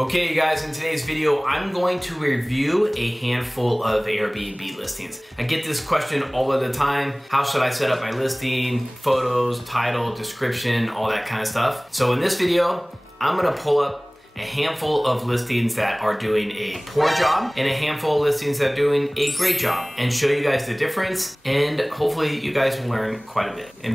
Okay, you guys, in today's video, I'm going to review a handful of Airbnb listings. I get this question all of the time. How should I set up my listing? Photos, title, description, all that kind of stuff. So in this video, I'm gonna pull up a handful of listings that are doing a poor job and a handful of listings that are doing a great job and show you guys the difference and hopefully you guys will learn quite a bit. And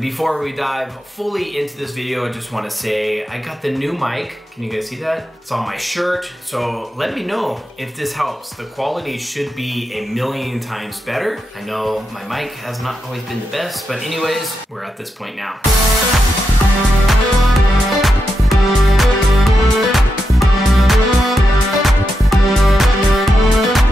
before we dive fully into this video, I just wanna say I got the new mic. Can you guys see that? It's on my shirt. So let me know if this helps. The quality should be a million times better. I know my mic has not always been the best, but anyways, we're at this point now.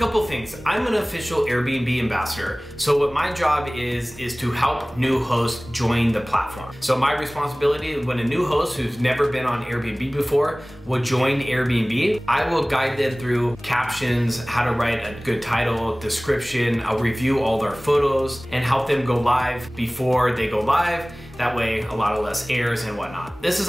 Couple things. I'm an official Airbnb ambassador. So what my job is, is to help new hosts join the platform. So my responsibility when a new host who's never been on Airbnb before will join Airbnb, I will guide them through captions, how to write a good title, description, I'll review all their photos and help them go live before they go live. That way, a lot of less errors and whatnot. This is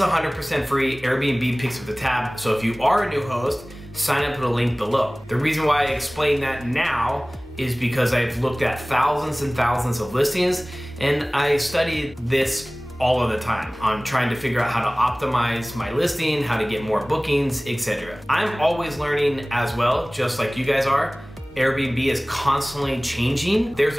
100% free. Airbnb picks up the tab. So if you are a new host, sign up with the link below. The reason why I explain that now is because I've looked at thousands and thousands of listings and I study this all of the time on trying to figure out how to optimize my listing, how to get more bookings, etc. I'm always learning as well, just like you guys are. Airbnb is constantly changing. There's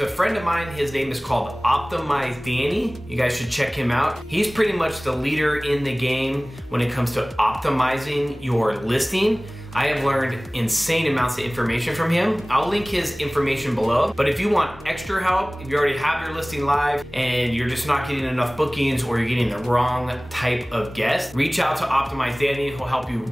a friend of mine, his name is called Optimize Danny. You guys should check him out. He's pretty much the leader in the game when it comes to optimizing your listing. I have learned insane amounts of information from him. I'll link his information below, but if you want extra help, if you already have your listing live and you're just not getting enough bookings or you're getting the wrong type of guest, reach out to Optimize Danny. He'll help you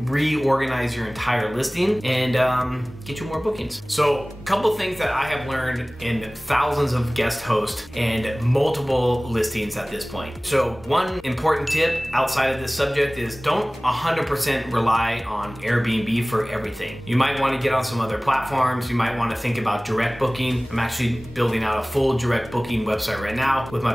reorganize your entire listing and um, get you more bookings. So a couple things that I have learned in thousands of guest hosts and multiple listings at this point. So one important tip outside of this subject is don't 100% rely on Airbnb for everything. You might want to get on some other platforms. You might want to think about direct booking. I'm actually building out a full direct booking website right now with my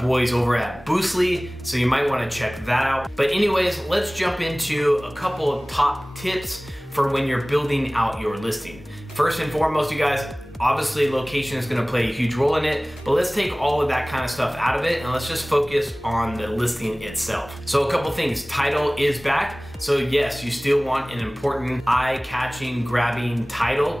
boys over at Boostly. So you might want to check that out. But anyways, let's jump into a couple of top tips for when you're building out your listing. First and foremost, you guys, Obviously, location is gonna play a huge role in it, but let's take all of that kind of stuff out of it and let's just focus on the listing itself. So a couple things, title is back. So yes, you still want an important eye-catching, grabbing title,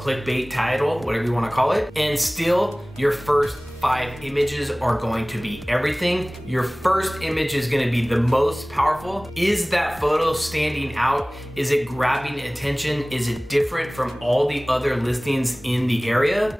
clickbait title, whatever you wanna call it, and still your first five images are going to be everything. Your first image is gonna be the most powerful. Is that photo standing out? Is it grabbing attention? Is it different from all the other listings in the area?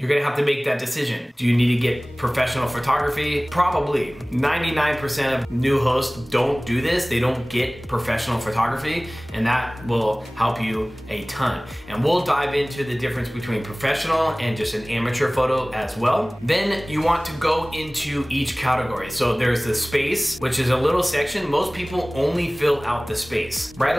You're gonna have to make that decision. Do you need to get professional photography? Probably. 99% of new hosts don't do this. They don't get professional photography and that will help you a ton. And we'll dive into the difference between professional and just an amateur photo as well. Then you want to go into each category. So there's the space, which is a little section. Most people only fill out the space. Write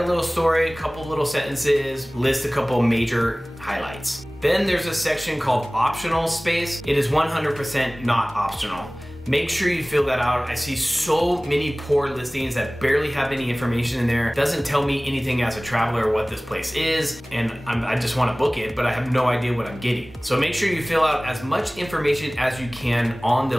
a little story, a couple little sentences, list a couple major highlights. Then there's a section called optional space. It is 100% not optional. Make sure you fill that out. I see so many poor listings that barely have any information in there. Doesn't tell me anything as a traveler what this place is, and I'm, i just wanna book it, but I have no idea what I'm getting. So make sure you fill out as much information as you can on the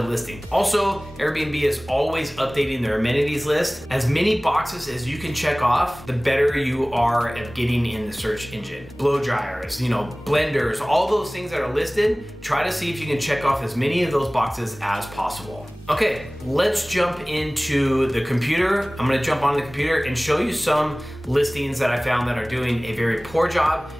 listing. Also, Airbnb is always updating their amenities list. As many boxes as you can check off, the better you are at getting in the search engine. Blow dryers, you know, blenders, all those things that are listed, try to see if you can check off as many of those boxes as possible. Okay, let's jump into the computer. I'm gonna jump on the computer and show you some listings that I found that are doing a very poor job,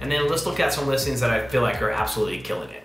and then let's look at some listings that I feel like are absolutely killing it.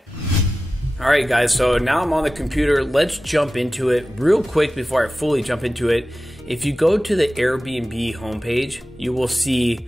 All right, guys, so now I'm on the computer. Let's jump into it real quick before I fully jump into it. If you go to the Airbnb homepage, you will see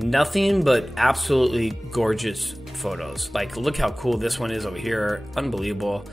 nothing but absolutely gorgeous photos. Like, look how cool this one is over here. Unbelievable.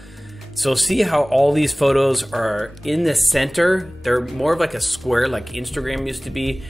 So see how all these photos are in the center. They're more of like a square like Instagram used to be.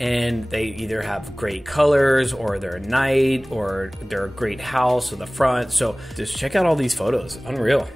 And they either have great colors or they're night or they're a great house or the front. So just check out all these photos. Unreal.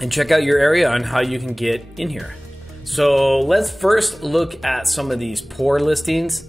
And check out your area on how you can get in here. So let's first look at some of these poor listings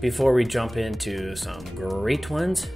before we jump into some great ones.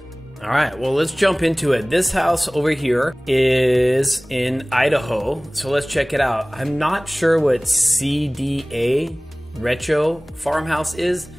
All right, well, let's jump into it. This house over here is in Idaho, so let's check it out. I'm not sure what CDA retro farmhouse is.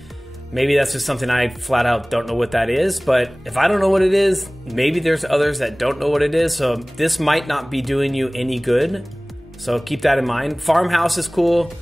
Maybe that's just something I flat out don't know what that is, but if I don't know what it is, maybe there's others that don't know what it is, so this might not be doing you any good. So keep that in mind. Farmhouse is cool.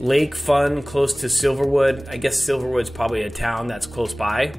Lake fun, close to Silverwood. I guess Silverwood's probably a town that's close by.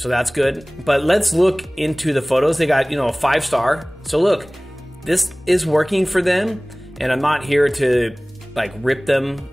So that's good. But let's look into the photos. They got, you know, a five star. So look, this is working for them. And I'm not here to like rip them.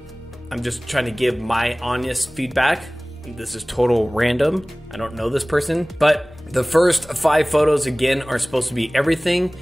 I'm just trying to give my honest feedback. This is total random. I don't know this person. But the first five photos, again, are supposed to be everything.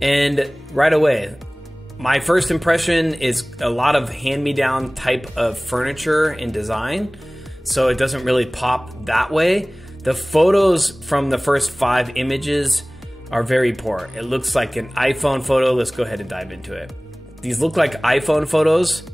And right away, my first impression is a lot of hand me down type of furniture and design. So it doesn't really pop that way. The photos from the first five images are very poor. It looks like an iPhone photo. Let's go ahead and dive into it. These look like iPhone photos.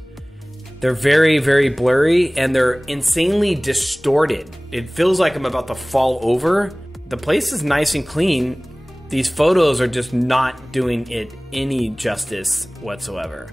They're very, very blurry and they're insanely distorted. It feels like I'm about to fall over. The place is nice and clean. These photos are just not doing it any justice whatsoever.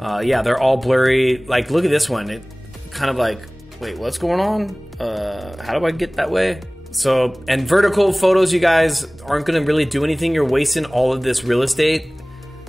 Uh, yeah, they're all blurry. Like, look at this one. It kind of like, wait, what's going on? Uh, how do I get that way? So, and vertical photos, you guys aren't to really do anything. You're wasting all of this real estate.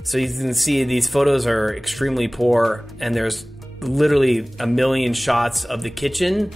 So you can see these photos are extremely poor, and there's literally a million shots of the kitchen,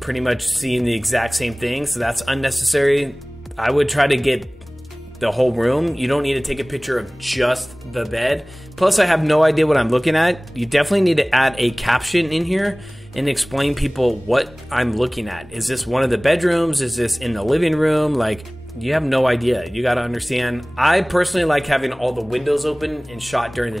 pretty much seeing the exact same thing. So that's unnecessary. I would try to get the whole room. You don't need to take a picture of just the bed. Plus, I have no idea what I'm looking at. You definitely need to add a caption in here and explain people what I'm looking at. Is this one of the bedrooms? Is this in the living room? Like, you have no idea. You got to understand. I personally like having all the windows open and shot during the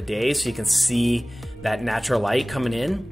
day so you can see that natural light coming in.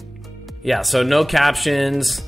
Yeah, so no captions,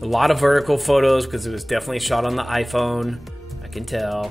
a lot of vertical photos because it was definitely shot on the iPhone. I can tell.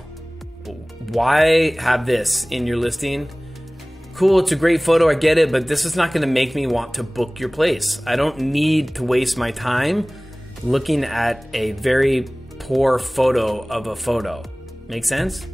Why have this in your listing? Cool, it's a great photo, I get it, but this is not gonna make me want to book your place. I don't need to waste my time looking at a very poor photo of a photo. Make sense?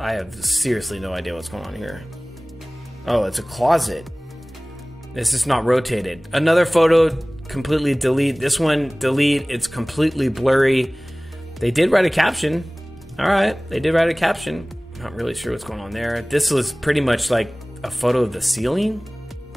I have seriously no idea what's going on here. Oh, it's a closet. This is not rotated. Another photo, completely delete. This one, delete. It's completely blurry. They did write a caption. All right, they did write a caption. Not really sure what's going on there. This was pretty much like a photo of the ceiling.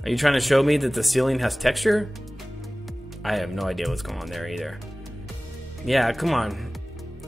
Are you trying to show me that the ceiling has texture? I have no idea what's going on there either. Yeah, come on.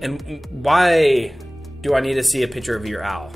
And why do I need to see a picture of your owl?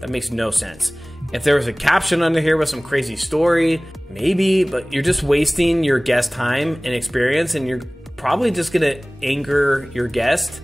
That makes no sense. If there was a caption under here with some crazy story, maybe, but you're just wasting your guest time and experience and you're probably just gonna anger your guest.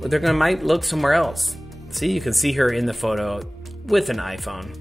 They're gonna might look somewhere else. See, you can see her in the photo with an iPhone.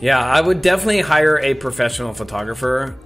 Yeah, I would definitely hire a professional photographer.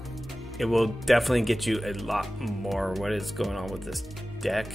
It will definitely get you a lot more. What is going on with this deck?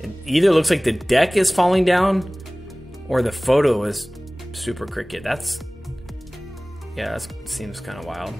It either looks like the deck is falling down or the photo is super cricket. That's, yeah, that seems kind of wild.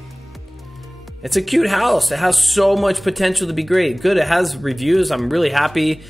It's a cute house. It has so much potential to be great. Good, it has reviews. I'm really happy.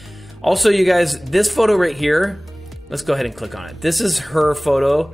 Also, you guys, this photo right here, Let's go ahead and click on it. This is her photo.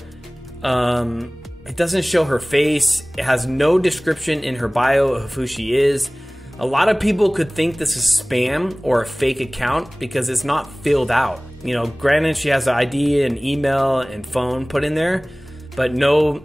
Um, it doesn't show her face. It has no description in her bio of who she is. A lot of people could think this is spam or a fake account because it's not filled out. You know, granted, she has an ID and email and phone put in there, but no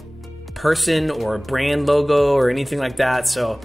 person or brand logo or anything like that. So,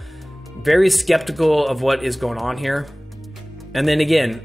very skeptical of what is going on here. And then again,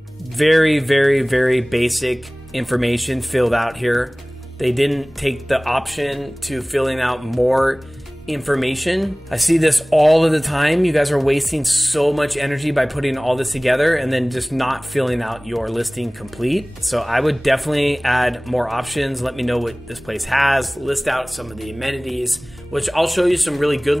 very, very, very basic information filled out here. They didn't take the option to filling out more information. I see this all of the time. You guys are wasting so much energy by putting all this together and then just not filling out your listing complete. So I would definitely add more options. Let me know what this place has, list out some of the amenities, which I'll show you some really good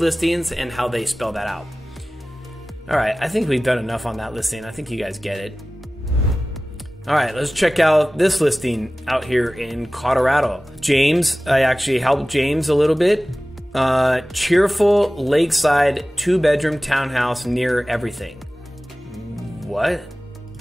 listings and how they spell that out. All right, I think we've done enough on that listing. I think you guys get it. All right, let's check out this listing out here in Colorado. James, I actually helped James a little bit. Uh, cheerful lakeside two bedroom townhouse near everything. What?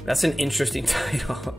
That's an interesting title.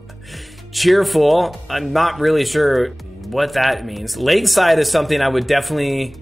cheerful. I'm not really sure what that means. Lakeside is something I would definitely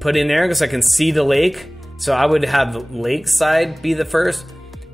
put in there because I can see the lake. So I would have lakeside be the first.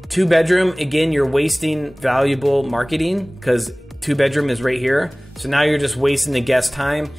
Two bedroom, again, you're wasting valuable marketing because two bedroom is right here. So now you're just wasting the guest time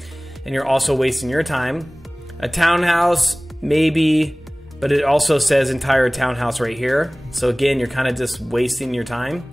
and you're also wasting your time. A townhouse, maybe, but it also says entire townhouse right here. So again, you're kind of just wasting your time.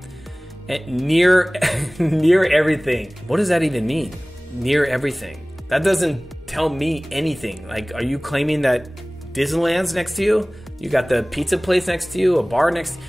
And near near everything. What does that even mean? Near everything. That doesn't tell me anything. Like, are you claiming that Disneyland's next to you? You got the pizza place next to you, a bar next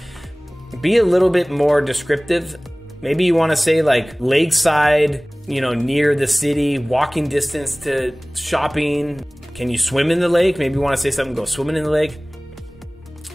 be a little bit more descriptive. Maybe you want to say like lakeside, you know, near the city, walking distance to shopping. Can you swim in the lake? Maybe you want to say something, go swimming in the lake.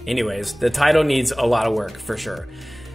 Anyways, the title needs a lot of work for sure.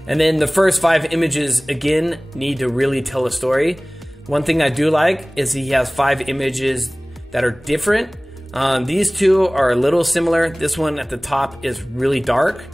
And then the first five images, again, need to really tell a story. One thing I do like is he has five images that are different. Um, these two are a little similar. This one at the top is really dark.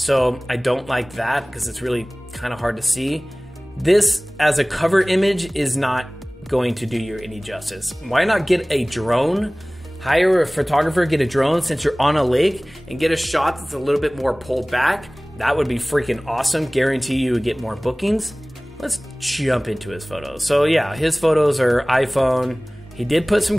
So I don't like that because it's really kind of hard to see. This as a cover image is not going to do you any justice. Why not get a drone? Hire a photographer, get a drone since you're on a lake and get a shot that's a little bit more pulled back. That would be freaking awesome. Guarantee you would get more bookings. Let's jump into his photos. So yeah, his photos are iPhone. He did put some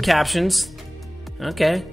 captions. Okay.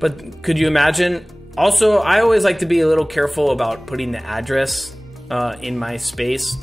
But could you imagine also, I always like to be a little careful about putting the address uh, in my space.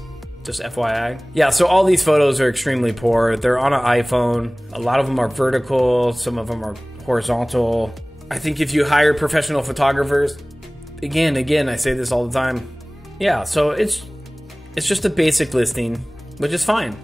Just FYI. Yeah, so all these photos are extremely poor. They're on an iPhone. A lot of them are vertical, some of them are horizontal. I think if you hire professional photographers, again, again, I say this all the time. Yeah, so it's it's just a basic listing, which is fine.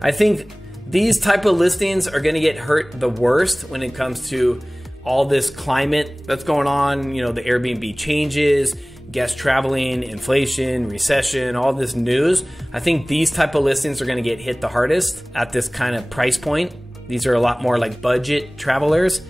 I think these type of listings are going to get hurt the worst when it comes to all this climate that's going on, you know, the Airbnb changes, guest traveling, inflation, recession, all this news, I think these type of listings are going to get hit the hardest at this kind of price point. These are a lot more like budget travelers.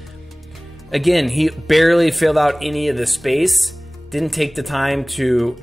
Again, he barely filled out any of the space, didn't take the time to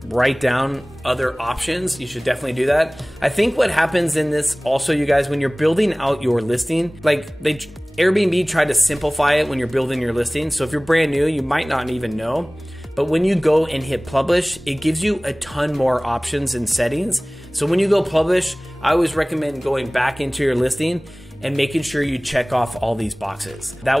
write down other options. You should definitely do that. I think what happens in this also, you guys, when you're building out your listing, like they Airbnb tried to simplify it when you're building your listing. So if you're brand new, you might not even know. But when you go and hit publish, it gives you a ton more options and settings. So when you go publish, I always recommend going back into your listing and making sure you check off all these boxes. That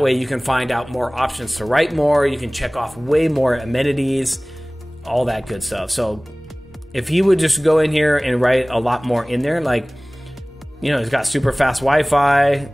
way you can find out more options to write more, you can check off way more amenities, all that good stuff. So if he would just go in here and write a lot more in there, like, you know, he's got super fast Wi Fi,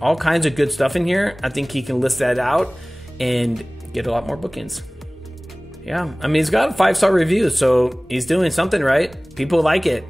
all kinds of good stuff in here. I think he can list that out and get a lot more bookings. Yeah, I mean, he's got a five star review, so he's doing something right. People like it.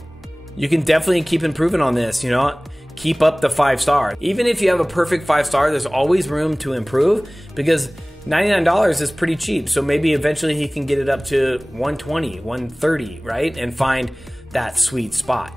You can definitely keep improving on this, you know, keep up the five star. Even if you have a perfect five star, there's always room to improve because $99 is pretty cheap. So maybe eventually he can get it up to 120, 130, right? And find that sweet spot.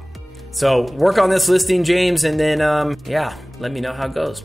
So work on this listing, James, and then um, yeah, let me know how it goes.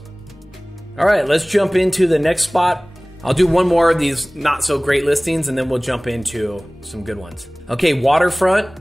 All right, let's jump into the next spot. I'll do one more of these not so great listings, and then we'll jump into some good ones. Okay, waterfront.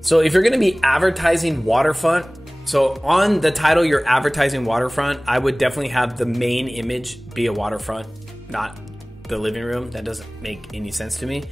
So if you're to be advertising waterfront, so on the title you're advertising waterfront, I would definitely have the main image be a waterfront, not the living room. That doesn't make any sense to me.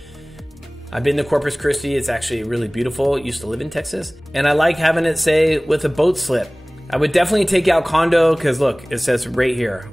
I've been to Corpus Christi. It's actually really beautiful. Used to live in Texas. And I like having it say with a boat slip. I would definitely take out condo because look, it says right here,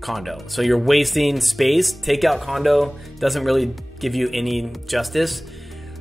condo. So you're wasting space. Take out condo. Doesn't really give you any justice.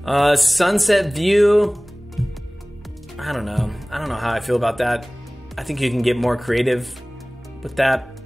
Uh, sunset view. I don't know. I don't know how I feel about that. I think you can get more creative with that.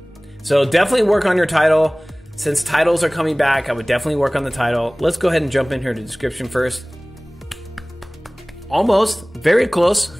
So definitely work on your title. Since titles are coming back, I would definitely work on the title. Let's go ahead and jump in here to description first. Almost, very close.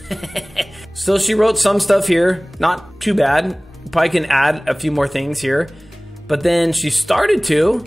Still, she wrote some stuff here, not too bad. Probably can add a few more things here. But then she started to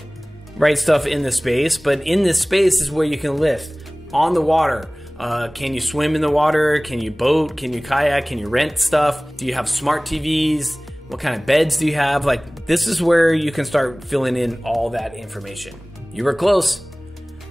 write stuff in the space, but in this space is where you can list on the water. Uh, can you swim in the water? Can you boat? Can you kayak? Can you rent stuff? Do you have smart TVs? What kind of beds do you have? Like, this is where you can start filling in all that information. You were close.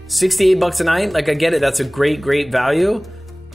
68 bucks a night. Like, I get it. That's a great, great value.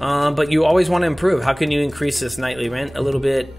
Um, but you always want to improve. How can you increase this nightly rent a little bit?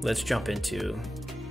Let's jump into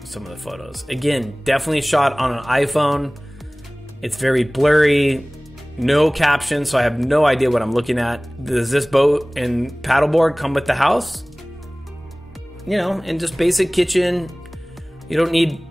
some of the photos. Again, definitely shot on an iPhone. It's very blurry, no caption, so I have no idea what I'm looking at. Does this boat and paddleboard come with the house? You know, and just basic kitchen. You don't need,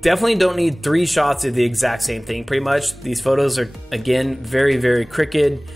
definitely don't need three shots of the exact same thing, pretty much. These photos are, again, very, very crooked.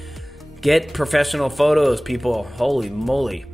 Get professional photos, people. Holy moly.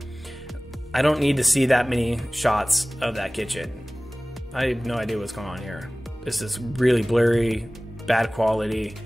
I don't need to see that many shots of that kitchen. I have no idea what's going on here. This is really blurry, bad quality.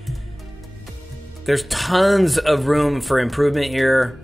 There's tons of room for improvement here.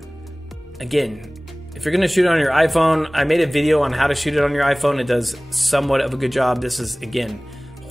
Again, if you're gonna shoot it on your iPhone, I made a video on how to shoot it on your iPhone. It does somewhat of a good job. This is, again,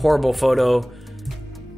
horrible photo.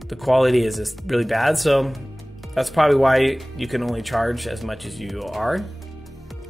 The quality is just really bad, so that's probably why you can only charge as much as you are.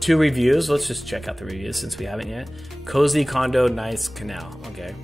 Two reviews. Let's just check out the reviews since we haven't yet. Cozy condo, nice canal. Okay.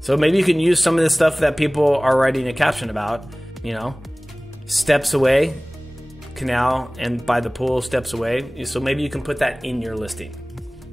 So maybe you can use some of the stuff that people are writing a caption about. You know, steps away, canal, and by the pool, steps away. So maybe you can put that in your listing.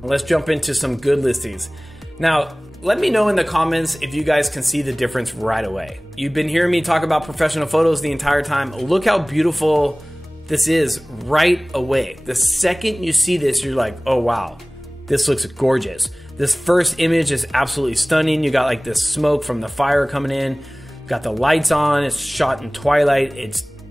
Let's jump into some good listings. Now, let me know in the comments if you guys can see the difference right away. You've been hearing me talk about professional photos the entire time. Look how beautiful this is right away. The second you see this, you're like, oh wow, this looks gorgeous. This first image is absolutely stunning. You got like this smoke from the fire coming in. Got the lights on. It's shot in twilight. It's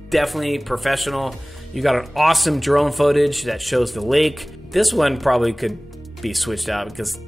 definitely professional. You got an awesome drone footage that shows the lake. This one probably could be switched out because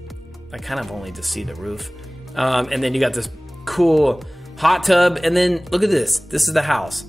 I kind of only just see the roof. Um, and then you got this cool hot tub. And then look at this. This is the house.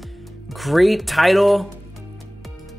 Great title.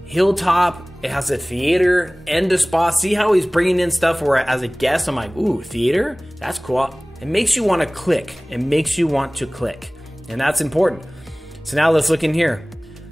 Hilltop. It has a theater and a spa. See how he's bringing in stuff where as a guest, I'm like, ooh, theater? That's cool. It makes you want to click. It makes you want to click. And that's important. So now let's look in here.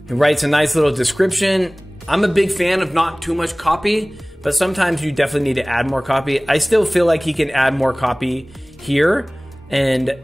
He writes a nice little description. I'm a big fan of not too much copy but sometimes you definitely need to add more copy. I still feel like he can add more copy here and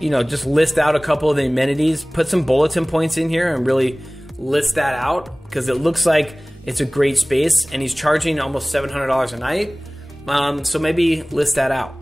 you know, just list out a couple of the amenities, put some bulletin points in here and really list that out because it looks like it's a great space and he's charging almost $700 a night. Um, so maybe list that out.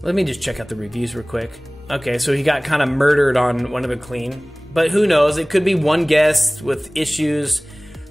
Let me just check out the reviews real quick. Okay, so he got kind of murdered on one of the clean, but who knows? It could be one guest with issues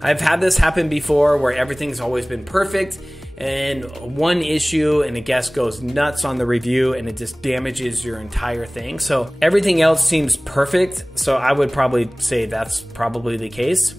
I've had this happen before where everything's always been perfect and one issue and a guest goes nuts on the review and it just damages your entire thing. So everything else seems perfect. So I would probably say that's probably the case.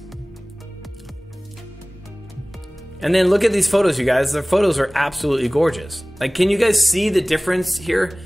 And then look at these photos, you guys. The photos are absolutely gorgeous. Like, can you guys see the difference here?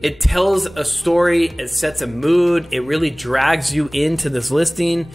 It tells a story, it sets a mood, it really drags you into this listing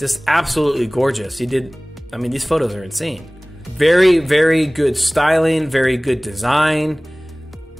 just absolutely gorgeous. He did, I mean, these photos are insane. Very, very good styling, very good design.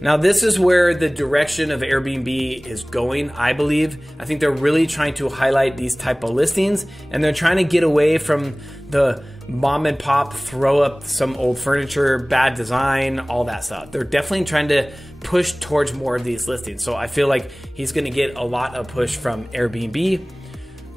Now, this is where the direction of Airbnb is going, I believe. I think they're really trying to highlight these type of listings and they're trying to get away from the mom and pop throw up some old furniture, bad design, all that stuff. They're definitely trying to push towards more of these listings. So I feel like he's going to get a lot of push from Airbnb.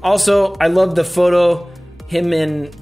Also, I love the photo, him and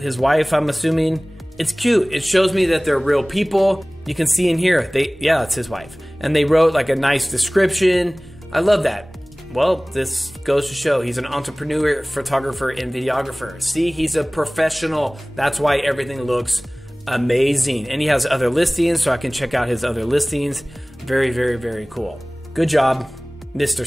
his wife, I'm assuming. It's cute. It shows me that they're real people. You can see in here, they yeah, it's his wife. And they wrote like a nice description. I love that. Well, this goes to show he's an entrepreneur, photographer, and videographer. See, he's a professional. That's why everything looks amazing. And he has other listings, so I can check out his other listings. Very, very, very cool. Good job, Mr.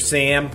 Sam.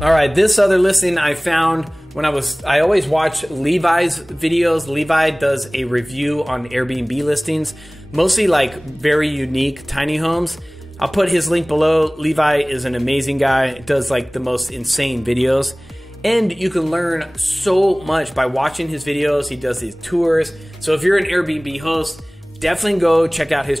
All right, this other listing I found when I was, I always watch Levi's videos. Levi does a review on Airbnb listings, mostly like very unique tiny homes. I'll put his link below. Levi is an amazing guy, does like the most insane videos. And you can learn so much by watching his videos. He does these tours. So if you're an Airbnb host, definitely go check out his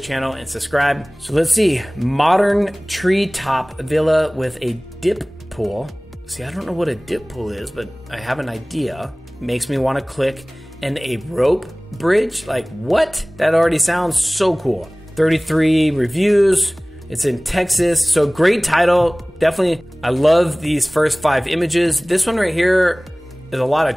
channel and subscribe. So let's see, modern treetop villa with a dip pool See, I don't know what a dip pool is, but I have an idea. Makes me want to click. And a rope bridge? Like, what? That already sounds so cool. 33 reviews. It's in Texas. So great title. Definitely, I love these first five images. This one right here is a lot of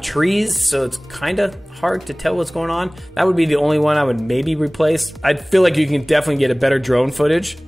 trees, so it's kind of hard to tell what's going on. That would be the only one I would maybe replace. I feel like you can definitely get a better drone footage.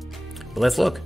But let's look.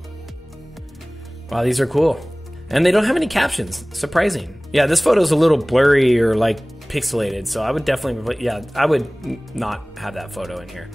Wow, these are cool. And they don't have any captions. Surprising. Yeah, this photo is a little blurry or like pixelated, so I would definitely, yeah, I would not have that photo in here.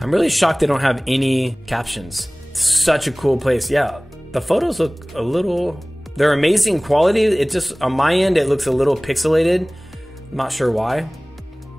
I'm really shocked they don't have any captions. Such a cool place. Yeah, the photos look a little, they're amazing quality. It just, on my end, it looks a little pixelated. I'm not sure why,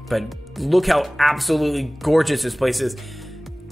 but look how absolutely gorgeous this place is.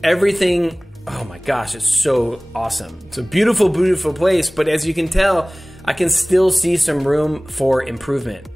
Everything oh my gosh, it's so awesome. It's a beautiful, beautiful place, but as you can tell, I can still see some room for improvement.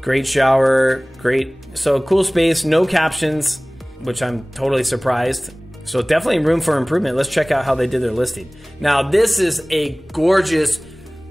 Great shower, great, so cool space, no captions, which I'm totally surprised. So definitely room for improvement. Let's check out how they did their listing. Now, this is a gorgeous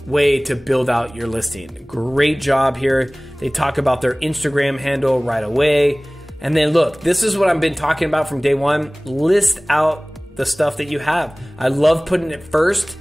way to build out your listing. Great job here. They talk about their Instagram handle right away. And then look, this is what I've been talking about from day one. List out the stuff that you have. I love putting it first.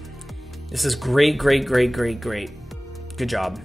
This is great, great, great, great, great. Good job.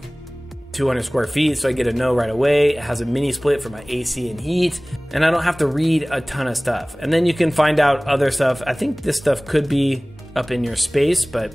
200 square feet, so I get a no right away. It has a mini split for my AC and heat, and I don't have to read a ton of stuff. And then you can find out other stuff. I think this stuff could be up in your space, but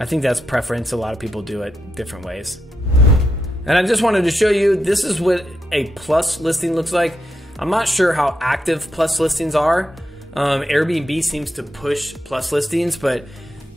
I think that's preference. A lot of people do it different ways. And I just wanted to show you, this is what a plus listing looks like. I'm not sure how active plus listings are. Um, Airbnb seems to push plus listings, but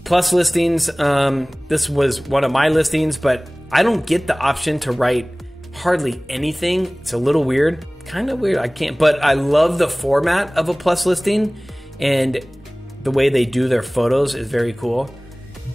plus listings, um, this was one of my listings, but I don't get the option to write hardly anything. It's a little weird, kind of weird. I can't, but I love the format of a plus listing and the way they do their photos is very cool.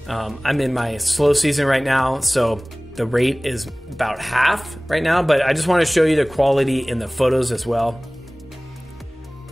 Um, I'm in my slow season right now, so the rate is about half right now, but I just want to show you the quality in the photos as well.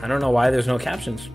I don't know why there's no captions.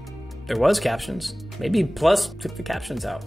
There was captions. Maybe Plus took the captions out.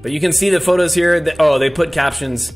But you can see the photos here. That, oh, they put captions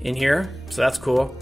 in here, so that's cool.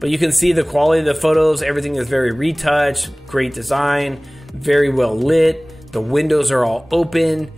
But you can see the quality of the photos. Everything is very retouched, great design, very well lit. The windows are all open,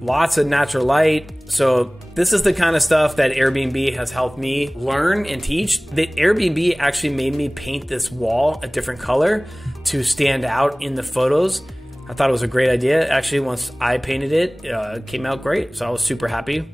lots of natural light. So this is the kind of stuff that Airbnb has helped me learn and teach. The Airbnb actually made me paint this wall a different color to stand out in the photos. I thought it was a great idea. Actually, once I painted it, uh, it came out great. So I was super happy.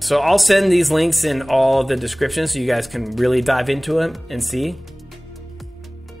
So I'll send these links in all the descriptions so you guys can really dive into them and see.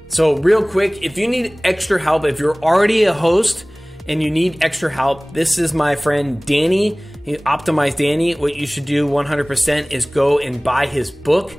So real quick, if you need extra help, if you're already a host and you need extra help, this is my friend Danny Optimize Danny, what you should do 100% is go and buy his book.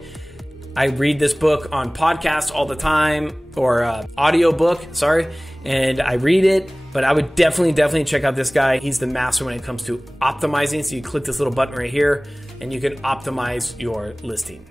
I read this book on podcasts all the time, or uh, audio book, sorry, and I read it. But I would definitely, definitely check out this guy. He's the master when it comes to optimizing. So you click this little button right here, and you can optimize your listing.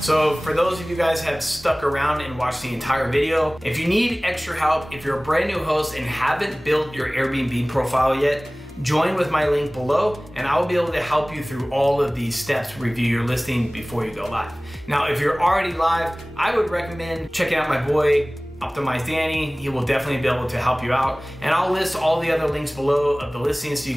So for those of you guys have stuck around and watched the entire video, if you need extra help, if you're a brand new host and haven't built your Airbnb profile yet, Join with my link below and I'll be able to help you through all of these steps review your listing before you go live. Now, if you're already live, I would recommend checking out my boy, Optimize Danny. He will definitely be able to help you out. And I'll list all the other links below of the listings so you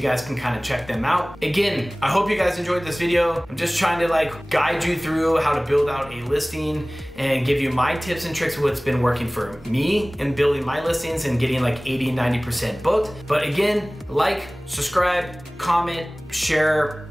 guys can kind of check them out. Again, I hope you guys enjoyed this video. I'm just trying to like guide you through how to build out a listing and give you my tips and tricks of what's been working for me in building my listings and getting like 80, 90% booked. But again, like, subscribe, comment, share.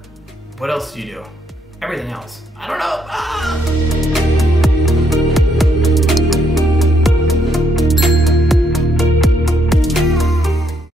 What else do you do? Everything else. I don't know. Ah!